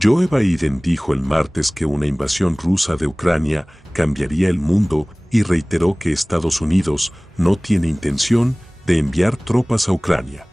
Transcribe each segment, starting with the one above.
Joe Biden dijo el martes que una invasión rusa de Ucrania cambiaría el mundo y reiteró que Estados Unidos no tiene intención de enviar tropas a Ucrania.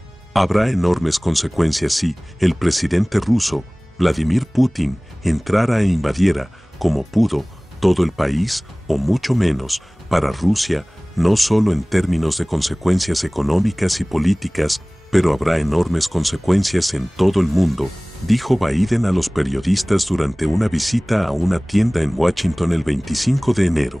Habrá enormes consecuencias si el presidente ruso, Vladimir Putin, entrara e invadiera, como pudo, todo el país, o mucho menos, para Rusia, no solo en términos de consecuencias económicas y políticas, pero habrá enormes consecuencias en todo el mundo, dijo Biden a los periodistas durante una visita a una tienda en Washington el 25 de enero.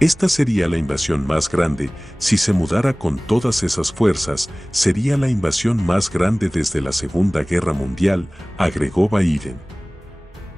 Esta sería la invasión más grande, si se mudara con todas esas fuerzas, sería la invasión más grande desde la Segunda Guerra Mundial, agregó Biden.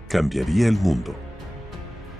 Cambiaría el mundo.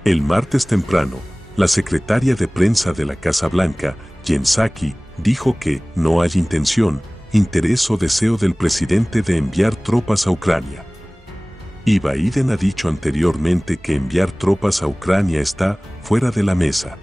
El martes temprano, la secretaria de prensa de la Casa Blanca, Jen Psaki, dijo que no hay intención, interés o deseo del presidente de enviar tropas a Ucrania. Y Biden ha dicho anteriormente que enviar tropas a Ucrania está fuera de la mesa.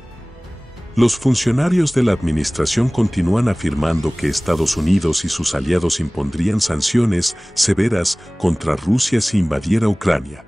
Los funcionarios de la administración continúan afirmando que Estados Unidos y sus aliados impondrían sanciones severas contra Rusia si invadiera Ucrania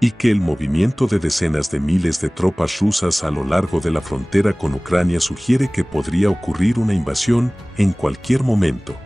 y que el movimiento de decenas de miles de tropas rusas a lo largo de la frontera con Ucrania sugiere que podría ocurrir una invasión en cualquier momento.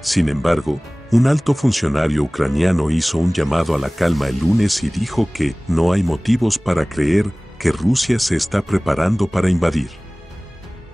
Sin embargo, un alto funcionario ucraniano hizo un llamado a la calma el lunes y dijo que no hay motivos para creer que Rusia se está preparando para invadir.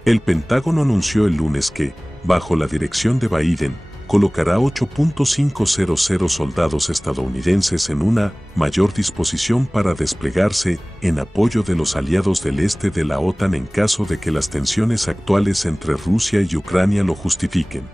El Pentágono anunció el lunes que, bajo la dirección de Biden, colocará 8.500 soldados estadounidenses en una mayor disposición para desplegarse en apoyo de los aliados del este de la OTAN en caso de que las tensiones actuales entre Rusia y Ucrania lo justifiquen.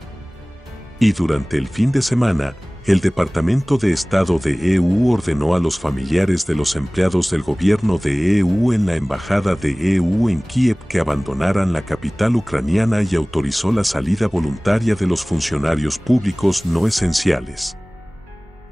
Y durante el fin de semana, el Departamento de Estado de EU ordenó a los familiares de los empleados del gobierno de EU en la Embajada de EU en Kiev que abandonaran la capital ucraniana y autorizó la salida voluntaria de los funcionarios públicos no esenciales.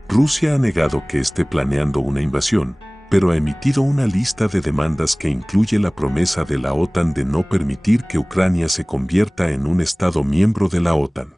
Rusia ha negado que esté planeando una invasión, pero ha emitido una lista de demandas que incluye la promesa de la OTAN de no permitir que Ucrania se convierta en un Estado miembro de la OTAN.